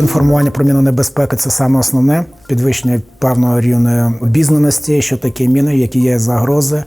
Інформування про мінонебезпеки це саме основне підвищення певного рівня обізнаності, що таке міни, які є загрози,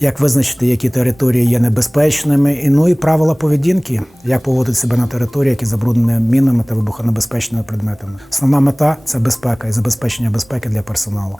як визначити, які території є небезпечними, і ну і правила поведінки, як поводити себе на території, які забруднені мінами та вибухонебезпечними предметами. Основна мета це безпека і забезпечення безпеки для персоналу.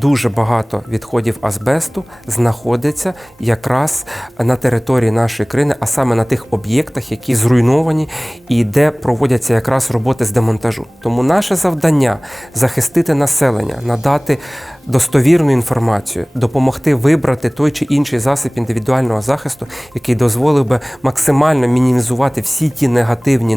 Дуже багато відходів азбесту знаходиться якраз на території нашої країни, а саме на тих об'єктах, які зруйновані і де проводяться якраз роботи з демонтажу. Тому наше завдання захистити населення, надати достовірну інформацію, допомогти вибрати той чи інший засіб індивідуального захисту, який дозволив би максимально мінімізувати всі ті негативні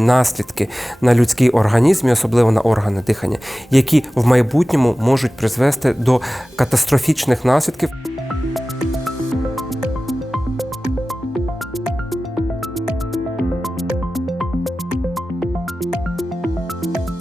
наслідки на людський організм, і особливо на органи дихання, які в майбутньому можуть призвести до катастрофічних наслідків.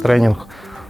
Тренінг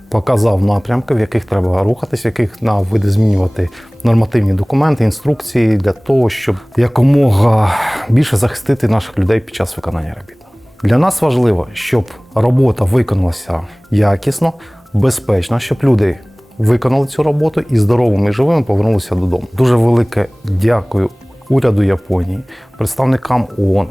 показав напрямки, в яких треба рухатись, в яких нам видозмінювати нормативні документи, інструкції для того, щоб якомога більше захистити наших людей під час виконання робіт. Для нас важливо, щоб робота виконалася якісно, безпечно, щоб люди виконали цю роботу і здоровими і живими повернулися додому. Дуже велике дякую уряду Японії, представникам ООН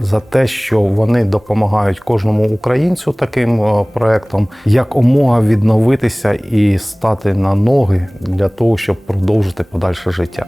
за те, що вони допомагають кожному українцю таким проектом, як умога відновитися і стати на ноги для того, щоб продовжити подальше життя.